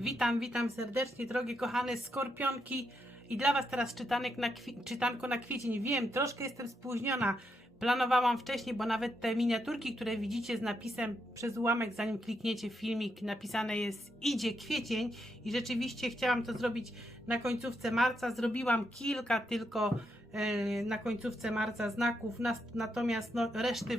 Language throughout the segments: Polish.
Witam, witam serdecznie, drogie kochane skorpionki. I dla Was teraz czytanek na czytanko na kwiecień. Wiem, troszkę jestem spóźniona. Planowałam wcześniej, bo nawet te miniaturki, które widzicie z napisem przez ułamek, zanim klikniecie filmik, napisane jest idzie kwiecień. I rzeczywiście chciałam to zrobić na końcówce marca. Zrobiłam kilka tylko e, na końcówce marca znaków, natomiast no, reszty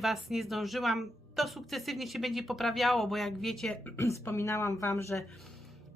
Was nie zdążyłam. To sukcesywnie się będzie poprawiało, bo jak wiecie, wspominałam Wam, że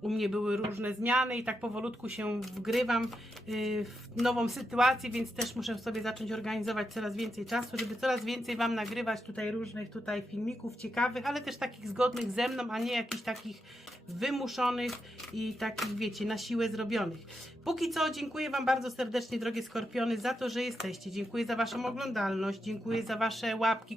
u mnie były różne zmiany i tak powolutku się wgrywam y, w nową sytuację, więc też muszę sobie zacząć organizować coraz więcej czasu, żeby coraz więcej Wam nagrywać tutaj różnych tutaj filmików ciekawych, ale też takich zgodnych ze mną, a nie jakichś takich wymuszonych i takich, wiecie, na siłę zrobionych. Póki co dziękuję Wam bardzo serdecznie, drogie Skorpiony, za to, że jesteście. Dziękuję za Waszą oglądalność, dziękuję za Wasze łapki,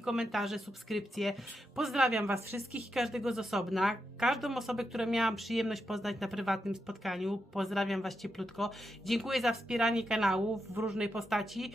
komentarze, subskrypcje. Pozdrawiam Was wszystkich i każdego z osobna. Każdą osobę, którą miałam przyjemność poznać na prywatnym spotkaniu, pozdrawiam Was cieplutko. Dziękuję za wspieranie kanału w różnej postaci.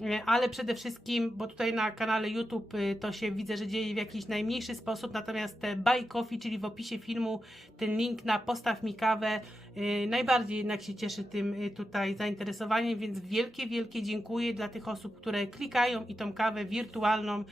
E, Ale przede wszystkim, bo tutaj na kanale YouTube y, to się widzę, że dzieje w jakiś najmniejszy sposób, natomiast te Buy Coffee, czyli w opisie filmu ten link na postaw mi kawę, y, najbardziej jednak się cieszy tym y, tutaj zainteresowaniem, więc wielkie, wielkie dziękuję dla tych osób, które klikają i tą kawę wirtualną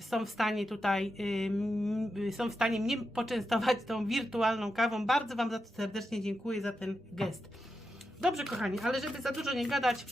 są w stanie tutaj są w stanie mnie poczęstować tą wirtualną kawą. Bardzo Wam za to serdecznie dziękuję za ten gest. Dobrze, kochani, ale żeby za dużo nie gadać,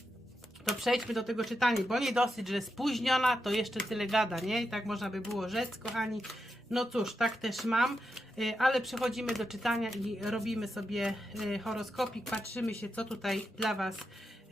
to przejdźmy do tego czytania, bo nie dosyć, że spóźniona, to jeszcze tyle gada, nie? I tak można by było rzec, kochani. No cóż, tak też mam, y, ale przechodzimy do czytania i robimy sobie y, horoskopik, patrzymy się, co tutaj dla Was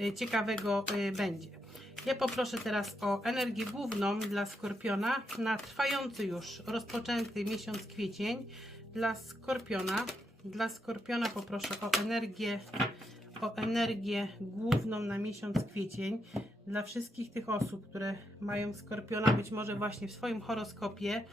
y, ciekawego będzie. Ja poproszę teraz o energię główną dla Skorpiona na trwający już, rozpoczęty miesiąc kwiecień dla Skorpiona. Dla Skorpiona poproszę o energię o energię główną na miesiąc kwiecień dla wszystkich tych osób, które mają skorpiona być może właśnie w swoim horoskopie,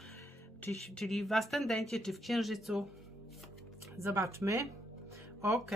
czy, czyli w ascendencie, czy w księżycu. Zobaczmy. Ok,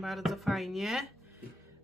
bardzo fajnie.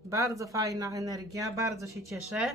Bardzo fajna energia, bardzo się cieszę.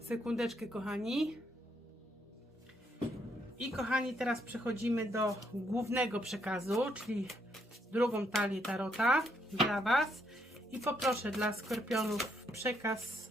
Sekundeczkę, kochani. I kochani, teraz przechodzimy do głównego przekazu, czyli drugą talię tarota dla Was. I poproszę dla skorpionów przekaz,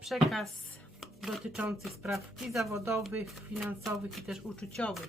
przekaz dotyczący spraw i zawodowych, finansowych i też uczuciowych.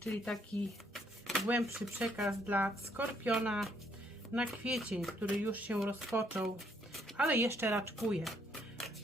Czyli taki głębszy przekaz dla skorpiona na kwiecień, który już się rozpoczął, ale jeszcze raczkuje.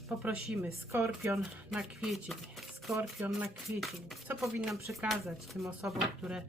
Poprosimy skorpion na kwiecień. Skorpion na kwiecień. Co powinnam przekazać tym osobom, które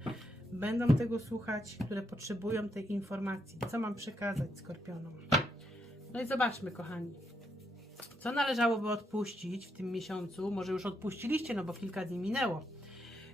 będą tego słuchać, które potrzebują tej informacji? Co mam przekazać skorpionom? No i zobaczmy, kochani. Co należałoby odpuścić w tym miesiącu? Może już odpuściliście, no bo kilka dni minęło.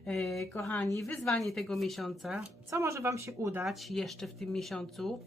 Yy, kochani, wyzwanie tego miesiąca. Co może Wam się udać jeszcze w tym miesiącu?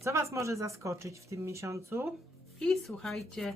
Co Was może zaskoczyć w tym miesiącu? I słuchajcie,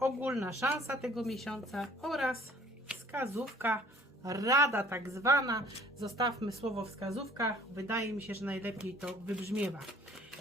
ogólna szansa tego miesiąca oraz wskazówka, rada tak zwana. Zostawmy słowo wskazówka. Wydaje mi się, że najlepiej to wybrzmiewa.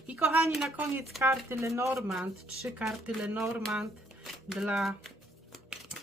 I kochani, na koniec karty Lenormand. Trzy karty Lenormand dla,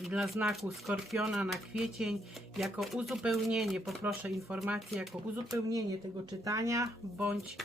dla znaku Skorpiona na kwiecień. Jako uzupełnienie, poproszę informację, jako uzupełnienie tego czytania, bądź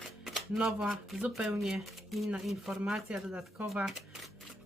nowa, zupełnie inna informacja dodatkowa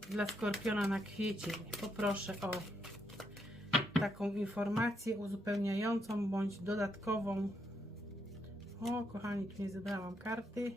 dla Skorpiona na kwiecień. Poproszę o taką informację uzupełniającą bądź dodatkową. O, kochani, tu nie zebrałam karty.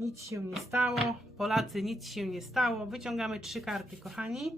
Nic się nie stało. Polacy, nic się nie stało. Wyciągamy trzy karty, kochani.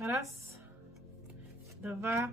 Raz, dwa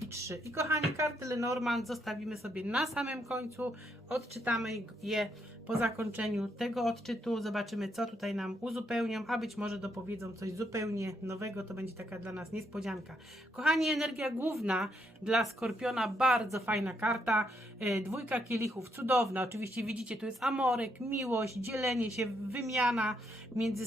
i trzy. I kochani, karty Lenormand zostawimy sobie na samym końcu. Odczytamy je po zakończeniu tego odczytu. Zobaczymy, co tutaj nam uzupełnią, a być może dopowiedzą coś zupełnie nowego. To będzie taka dla nas niespodzianka. Kochani, energia główna dla Skorpiona, bardzo fajna karta. E, Dwójka kielichów, cudowna. Oczywiście widzicie, tu jest amorek, miłość, dzielenie się, wymiana między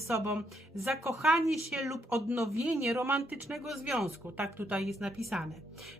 sobą, zakochanie się lub odnowienie romantycznego związku. Tak tutaj jest napisane.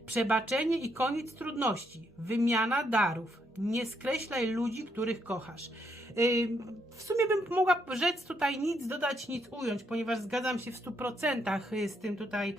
Przebaczenie i koniec trudności, wymiana darów. Nie skreślaj ludzi, których kochasz. Yy, W sumie bym mogła rzec tutaj nic dodać, nic ująć, ponieważ zgadzam się w 100% z tym tutaj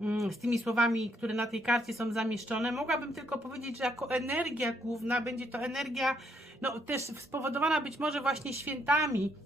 mm, z tymi słowami, które na tej karcie są zamieszczone. Mogłabym tylko powiedzieć, że jako energia główna będzie to energia, no też spowodowana być może właśnie świętami, y,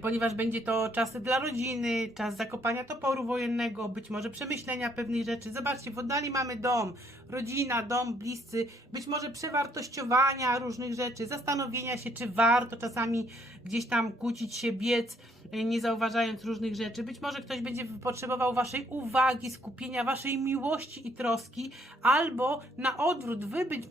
ponieważ będzie to czas dla rodziny, czas zakopania toporu wojennego, być może przemyślenia pewnych rzeczy. Zobaczcie, w oddali mamy dom, rodzina, dom, bliscy, być może przewartościowania różnych rzeczy, zastanowienia się, czy warto czasami gdzieś tam kłócić się, biec, y, nie zauważając różnych rzeczy. Być może ktoś będzie potrzebował Waszej uwagi, skupienia, Waszej miłości i troski, albo na odwrót, Wy być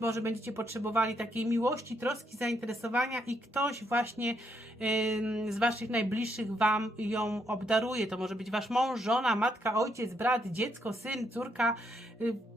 może będziecie potrzebowali takiej miłości, troski, zainteresowania i ktoś właśnie z Waszych najbliższych Wam ją obdaruje. To może być Wasz mąż, żona, matka, ojciec, brat, dziecko, syn, córka.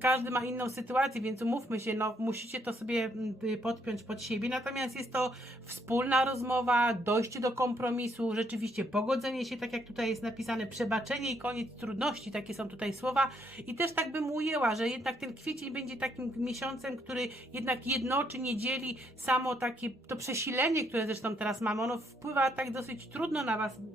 Każdy ma inną sytuację, więc umówmy się, no, musicie to sobie y, podpiąć pod siebie. Natomiast jest to wspólna rozmowa, dojście do kompromisu, rzeczywiście pogodzenie się, tak jak tutaj jest napisane, przebaczenie i koniec trudności, takie są tutaj słowa. I też tak bym ujęła, że jednak ten kwiecień będzie takim miesiącem, który jednak jednoczy, nie dzieli samo takie to przesilenie, które zresztą teraz mamy, ono wpływa tak dosyć trudno na Was,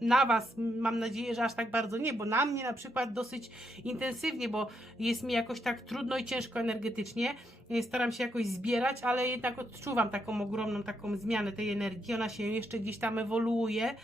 na Was, mam nadzieję, że aż tak bardzo nie, bo na mnie na przykład dosyć intensywnie, bo jest mi jakoś tak trudno i ciężko energetycznie. Y, Staram się jakoś zbierać, ale jednak odczuwam taką ogromną taką zmianę tej energii. Ona się jeszcze gdzieś tam ewoluuje.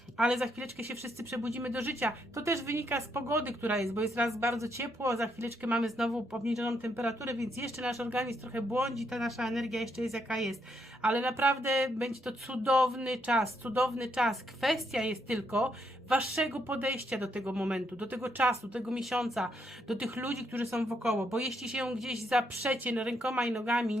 Ale za chwileczkę się wszyscy przebudzimy do życia. To też wynika z pogody, która jest, bo jest raz bardzo ciepło, za chwileczkę mamy znowu obniżoną temperaturę, więc jeszcze nasz organizm trochę błądzi, ta nasza energia jeszcze jest jaka jest. Ale naprawdę będzie to cudowny czas, cudowny czas. Kwestia jest tylko waszego podejścia do tego momentu, do tego czasu, tego miesiąca, do tych ludzi, którzy są wokoło, bo jeśli się gdzieś zaprzecie rękoma i nogami,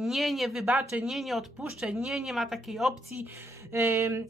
nie, nie wybaczę, nie, nie odpuszczę, nie, nie ma takiej opcji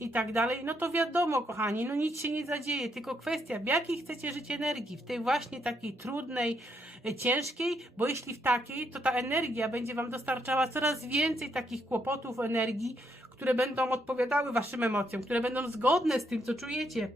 i tak dalej, no to wiadomo, kochani, no nic się nie zadzieje, tylko kwestia, w jakiej chcecie żyć energii, w tej właśnie takiej trudnej, y, ciężkiej, bo jeśli w takiej, to ta energia będzie wam dostarczała coraz więcej takich kłopotów, energii, które będą odpowiadały waszym emocjom, które będą zgodne z tym, co czujecie.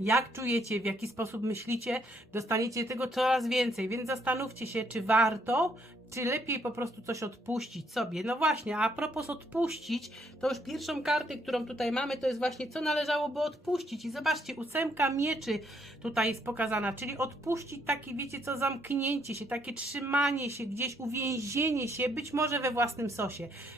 Jak czujecie, w jaki sposób myślicie, dostaniecie tego coraz więcej, więc zastanówcie się, czy warto, czy lepiej po prostu coś odpuścić sobie. No właśnie, a propos odpuścić, to już pierwszą kartę, którą tutaj mamy, to jest właśnie co należałoby odpuścić. I zobaczcie, ósemka mieczy tutaj jest pokazana, czyli odpuścić takie, wiecie co, zamknięcie się, takie trzymanie się gdzieś, uwięzienie się, być może we własnym sosie,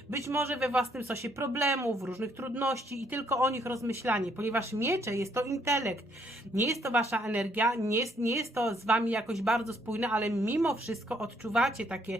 być może we własnym sosie problemów, różnych trudności i tylko o nich rozmyślanie, ponieważ miecze jest to intelekt, nie jest to wasza energia, nie jest, nie jest to z wami jakoś bardzo spójne, ale mimo wszystko odczuwacie takie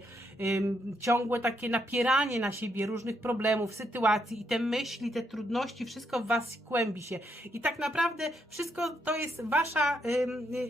ciągłe takie napieranie na siebie różnych problemów, sytuacji i te myśli, te trudności, wszystko w was kłębi się. I tak naprawdę wszystko to jest wasza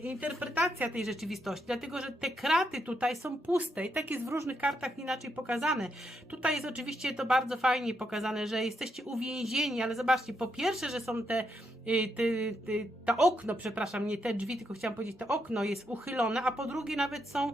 interpretacja tej rzeczywistości, dlatego że te kraty tutaj są puste i tak jest w różnych kartach inaczej pokazane. Tutaj jest oczywiście to bardzo fajnie pokazane, że jesteście uwięzieni, ale zobaczcie, po pierwsze, że są te y, ty, ty, to okno, przepraszam, nie te drzwi, tylko chciałam powiedzieć, to okno jest uchylone, a po drugie nawet są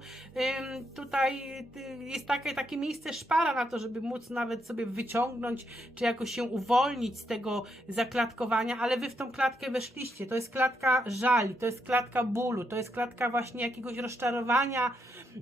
tutaj, jest takie, takie miejsce szpara na to, żeby móc nawet sobie wyciągnąć, czy jakoś się uwolnić z tego zaklatkowania, ale wy w tą klatkę weszliście, to jest klatka żali, to jest klatka bólu, to jest klatka właśnie jakiegoś rozczarowania,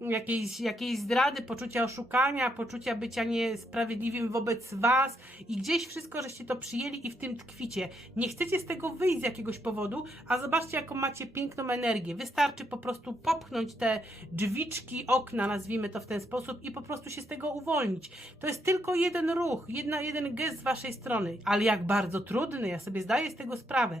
jakiejś, jakiejś zdrady, poczucia oszukania, poczucia bycia niesprawiedliwym wobec was i gdzieś wszystko, żeście to przyjęli i w tym tkwicie. Nie chcecie z tego wyjść z jakiegoś powodu, a zobaczcie, jaką macie piękną energię. Wystarczy po prostu popchnąć te drzwiczki, okna, nazwijmy to w ten sposób, i po prostu się z tego uwolnić. To jest tylko jeden ruch, jedna, jeden gest z waszej strony, ale jak bardzo trudny, ja sobie zdaję z tego sprawę.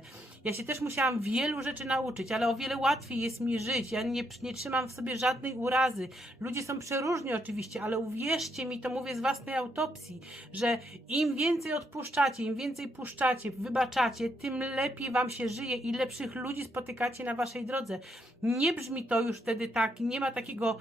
Ja się też musiałam wielu rzeczy nauczyć, ale o wiele łatwiej jest mi żyć. Ja nie, nie trzymam w sobie żadnej urazy. Ludzie są przeróżni oczywiście, ale uwierzcie mi, to mówię z własnej autopsji, że im więcej odpuszczacie, im więcej puszczacie, wybaczacie, tym lepiej wam się żyje i lepszych ludzi spotykacie na waszej drodze. Nie brzmi to już wtedy tak, nie ma takiego,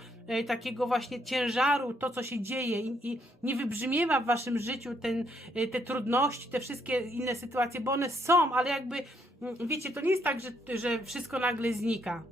takiego właśnie ciężaru, to co się dzieje i, i nie wybrzmiewa w waszym życiu ten, e, te trudności, te wszystkie inne sytuacje, bo one są, ale jakby Mm, wiecie, to nie jest tak, że, że wszystko nagle znika.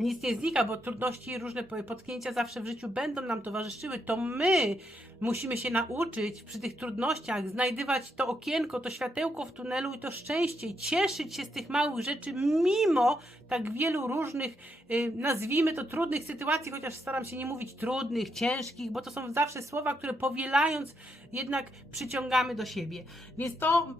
Nic nie znika, bo trudności i różne potknięcia zawsze w życiu będą nam towarzyszyły. To my musimy się nauczyć przy tych trudnościach znajdywać to okienko, to światełko w tunelu i to szczęście, cieszyć się z tych małych rzeczy, mimo tak wielu różnych, y, nazwijmy to trudnych sytuacji, chociaż staram się nie mówić trudnych, ciężkich, bo to są zawsze słowa, które powielając jednak przyciągamy do siebie. Więc to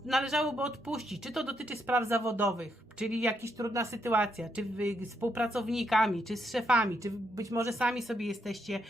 należałoby odpuścić. Czy to dotyczy spraw zawodowych, czyli jakaś trudna sytuacja, czy z współpracownikami, czy z szefami, czy być może sami sobie jesteście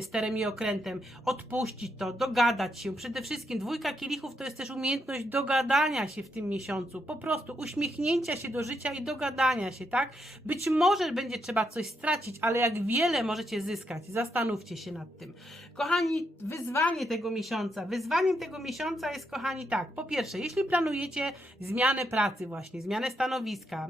sterem i okrętem, odpuścić to, dogadać się. Przede wszystkim dwójka kielichów to jest też umiejętność dogadania się w tym miesiącu, po prostu uśmiechnięcia się do życia i dogadania się, tak? Być może będzie trzeba coś stracić, ale jak wiele możecie zyskać, zastanówcie się nad tym. Kochani, wyzwanie tego miesiąca. Wyzwaniem tego miesiąca jest, kochani, tak. Po pierwsze, jeśli planujecie zmianę pracy, właśnie, zmianę stanowiska,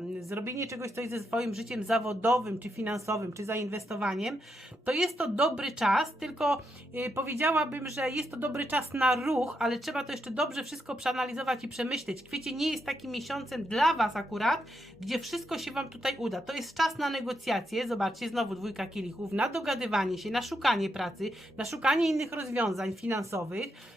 zrobienie czegoś, coś ze swoim życiem zawodowym, czy finansowym, czy zainwestowaniem, to jest to dobry czas, tylko y, powiedziałabym, że jest to dobry czas na ruch, ale trzeba to jeszcze dobrze wszystko przeanalizować i przemyśleć. Kwiecie nie jest takim miesiącem dla Was akurat, gdzie wszystko się Wam tutaj uda. To jest czas na negocjacje, zobaczcie, znowu dwójka kielichów, na dogadywanie się, na szukanie pracy, na szukanie innych rozwiązań finansowych,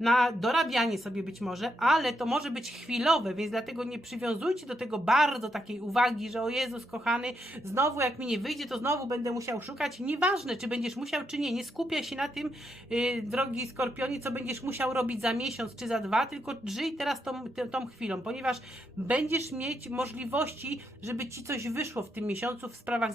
na dorabianie sobie być może, ale to może być chwilowe, więc dlatego nie przywiązujcie do tego bardzo takiej uwagi, że o Jezus kochany, znowu jak mi nie wyjdzie, to znowu będę musiał szukać. Nieważne, czy będziesz musiał, czy nie, nie skupiaj się na tym, yy, drogi skorpionie, co będziesz musiał robić za miesiąc czy za dwa, tylko żyj teraz tą, tą, tą chwilą, ponieważ będziesz mieć możliwości, żeby ci coś wyszło w tym miesiącu w sprawach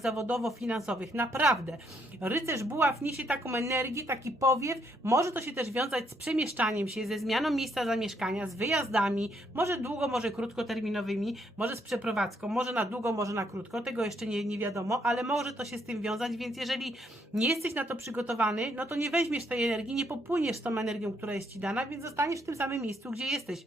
zawodowo-finansowych. Naprawdę. Rycerz buław niesie taką energię, taki powiew. Może to się też wiązać z przemieszczaniem się, ze zmianą miejsca zamieszkania, z wyjazdami, może długo, może krótkoterminowymi, może z przeprowadzką, może na długo, może na krótko. Tego jeszcze nie, nie wiadomo, ale może to się z tym wiązać, więc jeżeli nie jesteś na to przygotowany, no to nie weźmiesz tej energii, nie popłyniesz z tą energią, która jest ci dana, więc zostaniesz w tym samym miejscu, gdzie jesteś.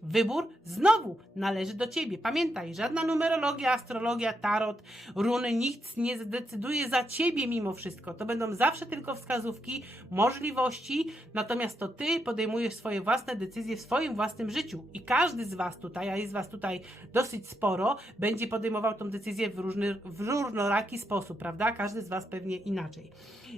Wybór znowu należy do ciebie. Pamiętaj, żadna numerologia, astrologia, tarot, runy, nic nie zdecyduje za ciebie mimo wszystko. To będą zawsze tylko wskazówki, możliwości, natomiast to ty podejmujesz swoje własne decyzje w swoim własnym życiu. I każdy z was tutaj, a jest was tutaj dosyć sporo, będzie podejmował tą decyzję w, różny, w różnoraki sposób, prawda? Każdy z was pewnie inaczej.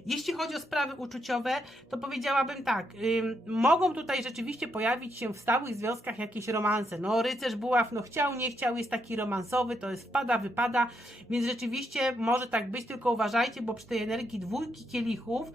Jeśli chodzi o sprawy uczuciowe, to powiedziałabym tak, ym, mogą tutaj rzeczywiście pojawić się w stałych związkach jakieś romanse. No, rycerz buław, no chciał, nie chciał, jest taki romansowy, to jest wpada, wypada, więc rzeczywiście może tak być, tylko uważajcie, bo przy tej energii dwójki kielichów,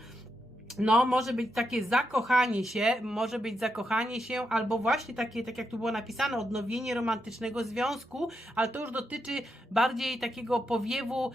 no, może być takie zakochanie się, może być zakochanie się, albo właśnie takie, tak jak tu było napisane, odnowienie romantycznego związku, ale to już dotyczy bardziej takiego powiewu,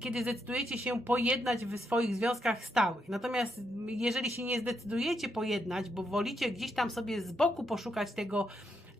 kiedy zdecydujecie się pojednać w swoich związkach stałych. Natomiast jeżeli się nie zdecydujecie pojednać, bo wolicie gdzieś tam sobie z boku poszukać tego,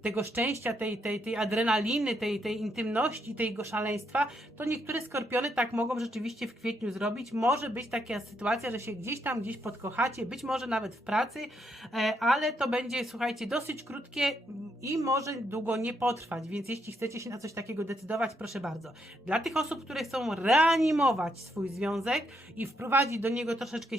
tego szczęścia, tej, tej, tej adrenaliny, tej, tej intymności, tego szaleństwa, to niektóre skorpiony tak mogą rzeczywiście w kwietniu zrobić. Może być taka sytuacja, że się gdzieś tam, gdzieś podkochacie, być może nawet w pracy, e, ale to będzie, słuchajcie, dosyć krótkie i może długo nie potrwać, więc jeśli chcecie się na coś takiego decydować, proszę bardzo. Dla tych osób, które chcą reanimować swój związek i wprowadzić do niego troszeczkę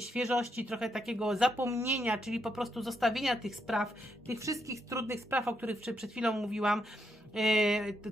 świeżości, trochę takiego zapomnienia, czyli po prostu zostawienia tych spraw, tych wszystkich trudnych spraw, o których przed chwilą mówiłam,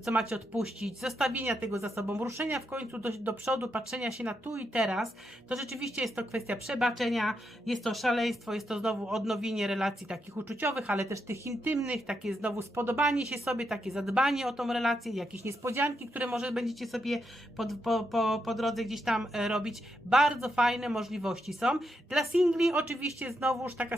co macie odpuścić, zostawienia tego za sobą, ruszenia w końcu do, do przodu, patrzenia się na tu i teraz, to rzeczywiście jest to kwestia przebaczenia, jest to szaleństwo, jest to znowu odnowienie relacji takich uczuciowych, ale też tych intymnych, takie znowu spodobanie się sobie, takie zadbanie o tą relację, jakieś niespodzianki, które może będziecie sobie po, po, po, po drodze gdzieś tam e, robić. Bardzo fajne możliwości są. Dla singli oczywiście znowuż taka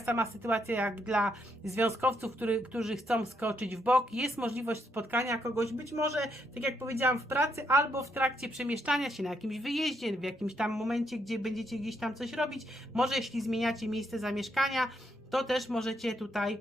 sama sytuacja jak dla związkowców, który, którzy chcą skoczyć w bok. Jest możliwość spotkania kogoś, być może, tak jak powiedziałam, w pracy albo w trakcie przemieszczania się na jakimś wyjeździe, w jakimś tam momencie, gdzie będziecie gdzieś tam coś robić. Może jeśli zmieniacie miejsce zamieszkania, to też możecie tutaj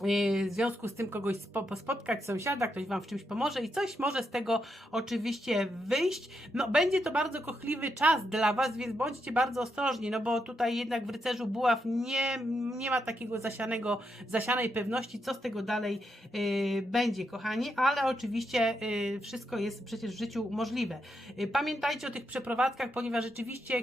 w związku z tym kogoś spo, spotkać, sąsiada, ktoś Wam w czymś pomoże i coś może z tego oczywiście wyjść. No, będzie to bardzo kochliwy czas dla Was, więc bądźcie bardzo ostrożni, no bo tutaj jednak w rycerzu buław nie, nie ma takiego zasianego, zasianej pewności, co z tego dalej y, będzie, kochani, ale oczywiście y, wszystko jest przecież w życiu możliwe. Y, pamiętajcie o tych przeprowadzkach, ponieważ rzeczywiście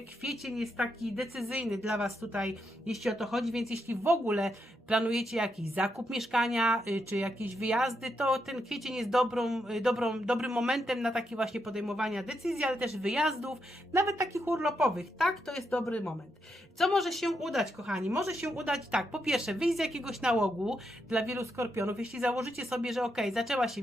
kwiecień jest taki decyzyjny dla Was tutaj, jeśli o to chodzi, więc jeśli w ogóle planujecie jakiś zakup mieszkania, y, czy jakieś wyjazdy, to ten kwiecień jest dobrą, y, dobrą, dobrym momentem na takie właśnie podejmowania decyzji, ale też wyjazdów, nawet takich urlopowych. Tak, to jest dobry moment. Co może się udać, kochani? Może się udać tak, po pierwsze, wyjść z jakiegoś nałogu dla wielu skorpionów. Jeśli założycie sobie, że ok, zaczęła się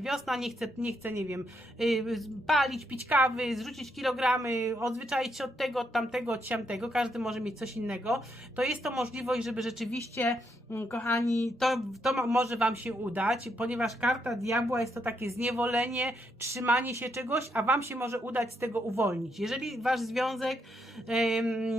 wiosna, nie chcę, nie chcę nie wiem, yy, palić, pić kawy, zrzucić kilogramy, odzwyczaić się od tego, od tamtego, od siamtego, każdy może mieć coś innego, to jest to możliwość, żeby rzeczywiście mm, kochani, to to ma, może Wam się udać, ponieważ karta diabła jest to takie zniewolenie, trzymanie się czegoś, a Wam się może udać z tego uwolnić. Jeżeli Wasz związek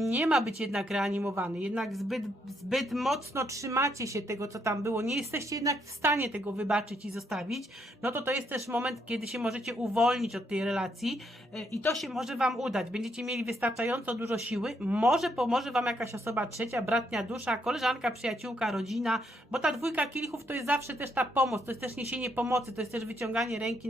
nie ma być jednak reanimowany, jednak zbyt, zbyt mocno trzymacie się tego, co tam było, nie jesteście jednak w stanie tego wybaczyć i zostawić, no to to jest też moment, kiedy się możecie uwolnić od tej relacji e, i to się może Wam udać. Będziecie mieli wystarczająco dużo siły, może pomoże Wam jakaś osoba trzecia, bratnia dusza, koleżanka, przyjaciółka, rodzina, bo ta dwójka kielichów to jest zawsze też ta pomoc, to jest też niesienie pomocy, to jest też wyciąganie ręki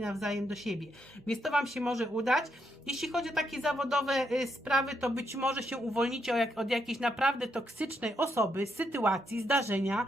nawzajem do siebie. Więc to Wam się może udać. Jeśli chodzi o takie zawodowe y, sprawy, to być może się uwolnicie od, jak, od jakiejś naprawdę toksycznej osoby, sytuacji, zdarzenia,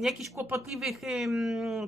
jakichś kłopotliwych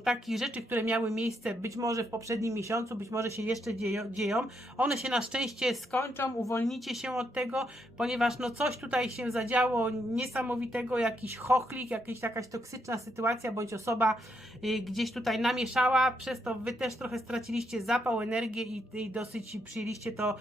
takich rzeczy, które miały miejsce być może w poprzednim miesiącu, być może się jeszcze dzieją. One się na szczęście skończą, uwolnicie się od tego, ponieważ no coś tutaj się zadziało niesamowitego, jakiś chochlik, jakaś jakaś toksyczna sytuacja, bądź osoba y, gdzieś tutaj namieszała, przez to wy też trochę straciliście zapał, energię i, i dosyć przyjęliście to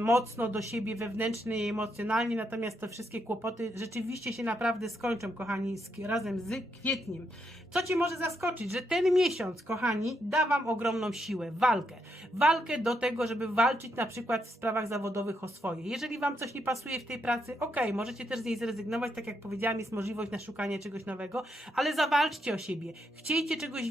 mocno do siebie wewnętrznie i emocjonalnie, natomiast te wszystkie kłopoty rzeczywiście się naprawdę skończą, kochani, z, razem z kwietniem. Co Cię może zaskoczyć, że ten miesiąc, kochani, da Wam ogromną siłę, walkę. Walkę do tego, żeby walczyć na przykład w sprawach zawodowych o swoje. Jeżeli Wam coś nie pasuje w tej pracy, ok, możecie też z niej zrezygnować, tak jak powiedziałam, jest możliwość na szukanie czegoś nowego, ale zawalczcie o siebie, chciejcie czegoś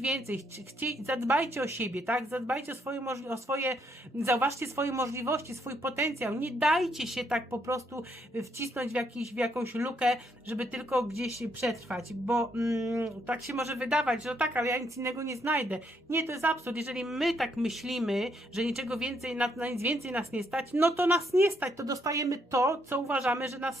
więcej, chcie, zadbajcie o siebie, tak? Zadbajcie o swoje, o swoje, zauważcie swoje możliwości, swój potencjał. Nie dajcie się tak po prostu wcisnąć w, jakiś, w jakąś lukę, żeby tylko gdzieś przetrwać, bo mm, tak się może wydawać, że no tak, ale ja nic innego nie znajdę. Nie, to jest absurd. Jeżeli my tak myślimy, że niczego więcej, na, na nic więcej nas nie stać, no to nas nie stać, to dostajemy to, co uważamy, że nas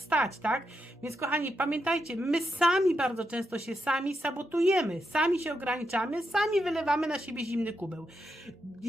stać, tak? Więc kochani, pamiętajcie, my sami bardzo często się sami sabotujemy, sami się ograniczamy, sami wylewamy na siebie zimny kubeł.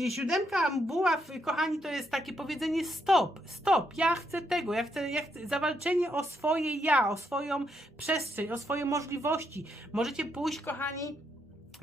Siódemka buław, kochani, to jest takie powiedzenie stop, stop, ja chcę tego, ja chcę, ja chcę zawalczenie o swoje ja, o swoją przestrzeń, o swoje możliwości. Możecie pójść, kochani,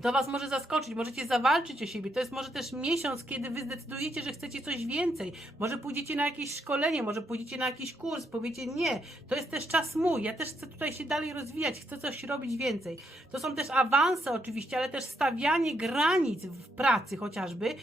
to Was może zaskoczyć, możecie zawalczyć o siebie. To jest może też miesiąc, kiedy Wy zdecydujecie, że chcecie coś więcej. Może pójdziecie na jakieś szkolenie, może pójdziecie na jakiś kurs, powiecie nie, to jest też czas mój, ja też chcę tutaj się dalej rozwijać, chcę coś robić więcej. To są też awanse oczywiście, ale też stawianie granic w pracy chociażby,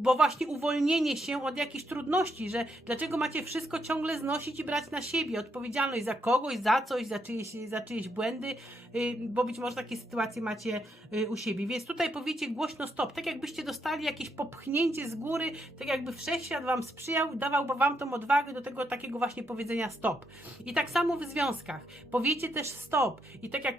bo właśnie uwolnienie się od jakichś trudności, że dlaczego macie wszystko ciągle znosić i brać na siebie odpowiedzialność za kogoś, za coś, za czyjeś, za czyjeś błędy, y, bo być może takie sytuacje macie y, u siebie. Więc tutaj powiecie głośno stop, tak jakbyście dostali jakieś popchnięcie z góry, tak jakby wszechświat wam sprzyjał, dawał wam tą odwagę do tego takiego właśnie powiedzenia stop. I tak samo w związkach. Powiecie też stop. I tak jak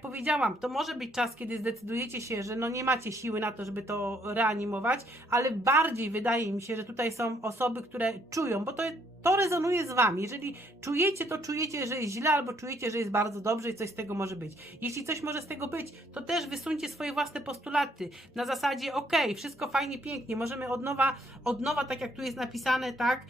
powiedziałam, to może być czas, kiedy zdecydujecie się, że no nie macie siły na to, żeby to reanimować, ale bardziej wydaje mi się, że tutaj są osoby, które czują, bo to to rezonuje z Wami. Jeżeli czujecie, to czujecie, że jest źle, albo czujecie, że jest bardzo dobrze i coś z tego może być. Jeśli coś może z tego być, to też wysuńcie swoje własne postulaty. Na zasadzie, ok, wszystko fajnie, pięknie, możemy od nowa, od nowa, tak jak tu jest napisane, tak,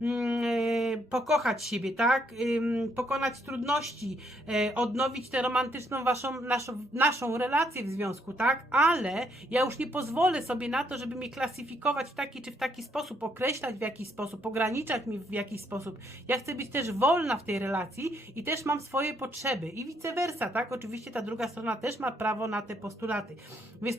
yy, pokochać siebie, tak, yy, pokonać trudności, yy, odnowić tę romantyczną waszą, naszą, naszą relację w związku, tak, ale ja już nie pozwolę sobie na to, żeby mnie klasyfikować w taki czy w taki sposób, określać w jakiś sposób, ograniczać mi w jakiś sposób. Ja chcę być też wolna w tej relacji i też mam swoje potrzeby i vice versa, tak? Oczywiście ta druga strona też ma prawo na te postulaty. Więc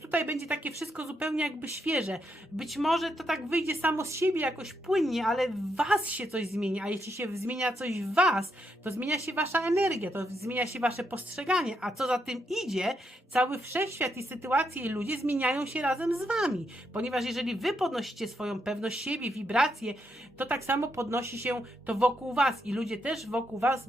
tutaj będzie takie wszystko zupełnie jakby świeże. Być może to tak wyjdzie samo z siebie jakoś płynnie, ale w was się coś zmieni, a jeśli się zmienia coś w was, to zmienia się wasza energia, to zmienia się wasze postrzeganie, a co za tym idzie, cały wszechświat i sytuacje i ludzie zmieniają się razem z wami, ponieważ jeżeli wy podnosicie swoją pewność siebie, wibracje, to tak samo podnosi się to wokół Was i ludzie też wokół Was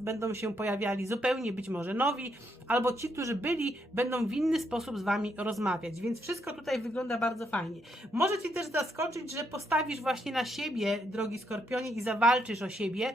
będą się pojawiali zupełnie być może nowi, albo ci, którzy byli, będą w inny sposób z Wami rozmawiać. Więc wszystko tutaj wygląda bardzo fajnie. Może Cię też zaskoczyć, że postawisz właśnie na siebie, drogi Skorpionie, i zawalczysz o siebie,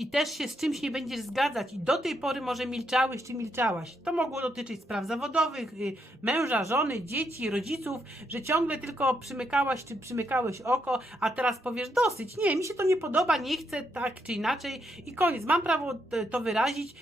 i też się z czymś nie będziesz zgadzać. I do tej pory może milczałeś czy milczałaś. To mogło dotyczyć spraw zawodowych, y, męża, żony, dzieci, rodziców, że ciągle tylko przymykałaś czy przymykałeś oko, a teraz powiesz dosyć, nie, mi się to nie podoba, nie chcę tak czy inaczej. I koniec, mam prawo to wyrazić,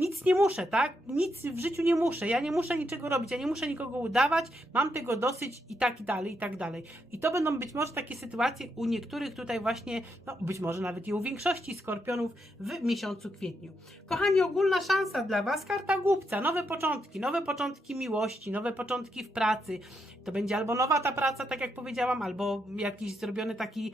nic nie muszę, tak? Nic w życiu nie muszę, ja nie muszę niczego robić, ja nie muszę nikogo udawać, mam tego dosyć i tak dalej, i tak dalej. I to będą być może takie sytuacje u niektórych tutaj właśnie, no być może nawet i u większości skorpionów, w miesiącu kwietniu. Kochani, ogólna szansa dla Was, karta głupca, nowe początki, nowe początki miłości, nowe początki w pracy. To będzie albo nowa ta praca, tak jak powiedziałam, albo jakiś zrobiony taki,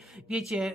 wiecie,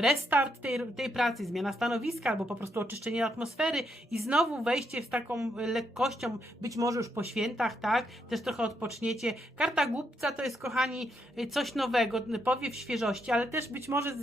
restart tej, tej pracy, zmiana stanowiska, albo po prostu oczyszczenie atmosfery i znowu wejście z taką lekkością, być może już po świętach, tak? Też trochę odpoczniecie. Karta głupca to jest, kochani, coś nowego, powiew świeżości, ale też być może,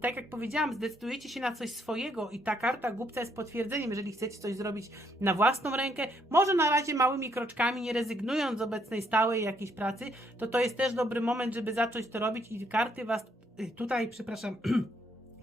tak jak powiedziałam, zdecydujecie się na coś swojego i ta karta głupca jest potwierdzeniem, jeżeli chcecie coś zrobić na własną rękę, może na razie małymi kroczkami, nie rezygnując z obecnej stałej jakiejś pracy, to to jest też dobry moment, żeby zacząć to robić i karty was y, tutaj, przepraszam,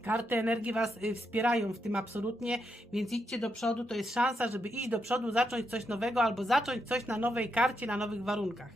Karty energii Was y, wspierają w tym absolutnie, więc idźcie do przodu. To jest szansa, żeby iść do przodu, zacząć coś nowego albo zacząć coś na nowej karcie, na nowych warunkach.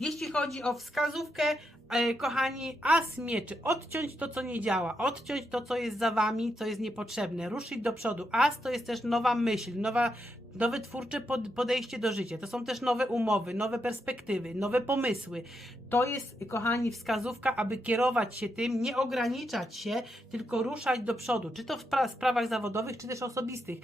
Jeśli chodzi o wskazówkę, e, kochani, as mieczy, odciąć to, co nie działa, odciąć to, co jest za Wami, co jest niepotrzebne, ruszyć do przodu. As to jest też nowa myśl, nowa, nowe twórcze pod, podejście do życia. To są też nowe umowy, nowe perspektywy, nowe pomysły. To jest, kochani, wskazówka, aby kierować się tym, nie ograniczać się, tylko ruszać do przodu, czy to w spra- sprawach zawodowych, czy też osobistych.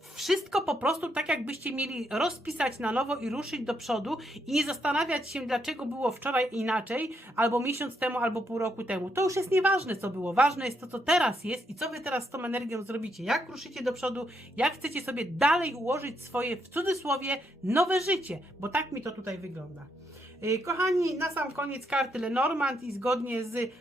Wszystko po prostu tak, jakbyście mieli rozpisać na nowo i ruszyć do przodu i nie zastanawiać się, dlaczego było wczoraj inaczej, albo miesiąc temu, albo pół roku temu. To już jest nieważne, co było. Ważne jest to, co teraz jest i co wy teraz z tą energią zrobicie. Jak ruszycie do przodu, jak chcecie sobie dalej ułożyć swoje, w cudzysłowie, nowe życie, bo tak mi to tutaj wygląda. Yy, Kochani, na sam koniec karty Lenormand i zgodnie z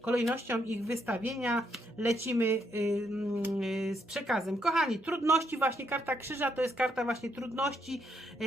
kolejnością ich wystawienia lecimy yy, yy, z przekazem. Kochani, trudności, właśnie karta krzyża to jest karta właśnie trudności,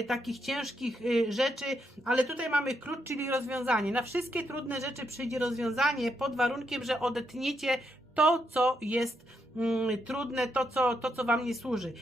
takich ciężkich rzeczy, ale tutaj mamy klucz, czyli rozwiązanie. Na wszystkie trudne rzeczy przyjdzie rozwiązanie pod warunkiem, że odetniecie to, co jest mm, trudne, to co, to, co Wam nie służy.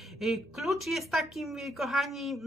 Klucz jest takim, kochani...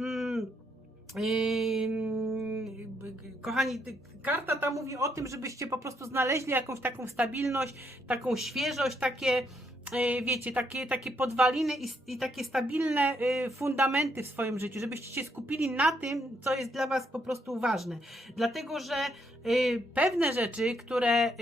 kochani, karta ta mówi o tym, żebyście po prostu znaleźli jakąś taką stabilność, taką świeżość, takie, yy, wiecie, takie, takie podwaliny i, i takie stabilne yy, fundamenty w swoim życiu, żebyście się skupili na tym, co jest dla Was po prostu ważne. Dlatego, że yy, pewne rzeczy, które,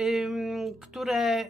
które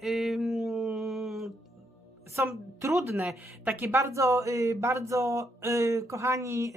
są trudne, takie bardzo, y, bardzo, y, kochani,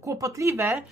kłopotliwe,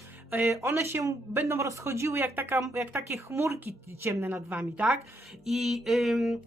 one się będą rozchodziły jak, taka, jak takie chmurki ciemne nad wami, tak? I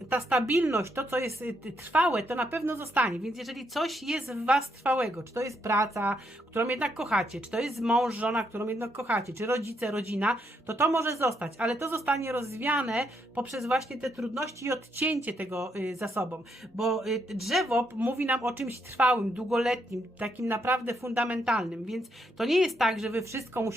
ta stabilność, to co jest y, trwałe, to na pewno zostanie. Więc jeżeli coś jest w was trwałego, czy to jest praca, którą jednak kochacie, czy to jest mąż, żona, którą jednak kochacie, czy rodzice, rodzina, to to może zostać, ale to zostanie rozwiane poprzez właśnie te trudności i odcięcie tego y, za sobą, bo y, drzewo mówi nam o czymś trwałym, długoletnim, takim naprawdę fundamentalnym, więc to nie jest tak, że wy wszystko musicie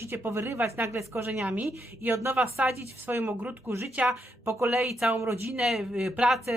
powyrywać nagle z korzeniami i od nowa sadzić w swoim ogródku życia po kolei całą rodzinę, y, pracę,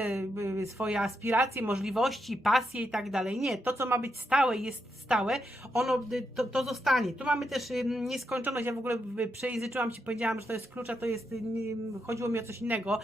y, swoje aspiracje, możliwości, pasje i tak dalej. Nie, to co ma być stałe jest stałe, ono y, to, to zostanie. Tu mamy też nieskończoność, ja w ogóle przejęzyczyłam się, powiedziałam, że to jest klucz, a to jest, chodziło mi o coś innego.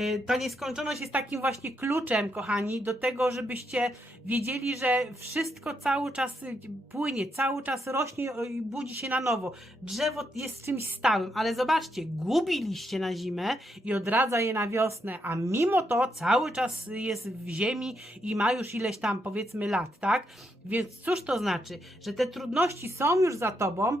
Ta nieskończoność jest takim właśnie kluczem, kochani, do tego, żebyście wiedzieli, że wszystko cały czas płynie, cały czas rośnie i budzi się na nowo. Drzewo jest czymś stałym, ale zobaczcie, gubi liście na zimę i odradza je na wiosnę, a mimo to cały czas jest w ziemi i ma już ileś tam, powiedzmy, lat, tak? Więc cóż to znaczy? Że te trudności są już za tobą,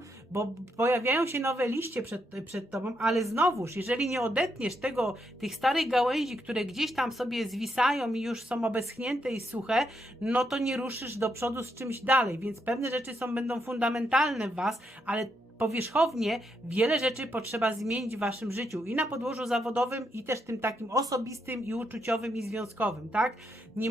bo pojawiają się nowe liście przed, przed tobą, ale znowuż, jeżeli nie odetniesz tego, tych starych gałęzi, które gdzieś tam sobie zwisają i już są obeschnięte i suche, no to nie ruszysz do przodu z czymś dalej, więc pewne rzeczy są, będą fundamentalne w was, ale powierzchownie wiele rzeczy potrzeba zmienić w waszym życiu i na podłożu zawodowym i też tym takim osobistym i uczuciowym i związkowym, tak? Nie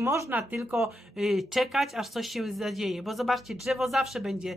można tylko y, czekać, aż coś się zadzieje, bo zobaczcie, drzewo zawsze będzie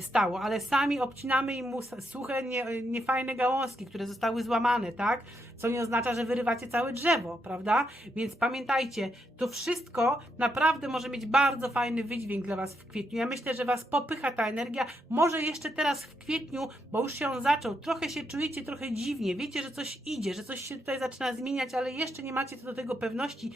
stało, ale sami obcinamy im suche, nie, niefajne gałązki, które zostały złamane, tak? Co nie oznacza, że wyrywacie całe drzewo, prawda? Więc pamiętajcie, to wszystko naprawdę może mieć bardzo fajny wydźwięk dla Was w kwietniu. Ja myślę, że Was popycha ta energia, może jeszcze teraz w kwietniu, bo już się on zaczął. Trochę się czujecie trochę dziwnie, wiecie, że coś idzie, że coś się tutaj zaczyna zmieniać, ale jeszcze nie macie co do tego pewności.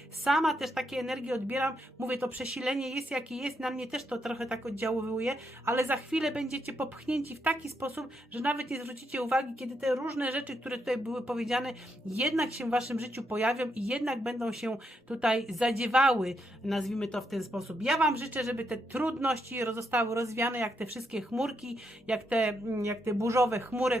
Sama też takie energie odbieram. Mówię, to przesilenie jest jakie jest, na mnie też to trochę tak oddziaływuje, ale za chwilę będziecie popchnięci w taki sposób, że nawet nie zwrócicie uwagi, kiedy te różne rzeczy, które tutaj były powiedziane, jednak się w waszym życiu pojawią i jednak będą się tutaj zadziewały, nazwijmy to w ten sposób. Ja wam życzę, żeby te trudności zostały rozwiane, jak te wszystkie chmurki, jak te, jak te burzowe chmury,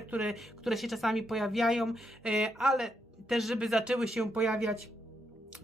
które, które się czasami pojawiają, e, ale też, żeby zaczęły się pojawiać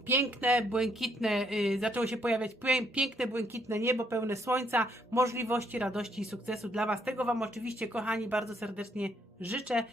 piękne, błękitne, y, zaczęło się pojawiać pię- piękne, błękitne niebo pełne słońca, możliwości, radości i sukcesu dla Was. Tego Wam oczywiście, kochani, bardzo serdecznie życzę.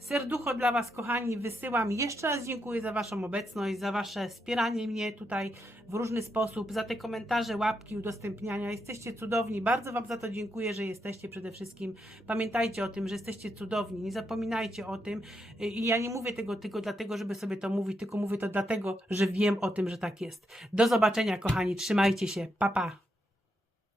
Serducho dla Was, kochani, wysyłam. Jeszcze raz dziękuję za Waszą obecność, za Wasze wspieranie mnie tutaj w różny sposób, za te komentarze, łapki, udostępniania. Jesteście cudowni. Bardzo Wam za to dziękuję, że jesteście przede wszystkim. Pamiętajcie o tym, że jesteście cudowni. Nie zapominajcie o tym. I ja nie mówię tego tylko dlatego, żeby sobie to mówić, tylko mówię to dlatego, że wiem o tym, że tak jest. Do zobaczenia, kochani. Trzymajcie się. Pa, pa.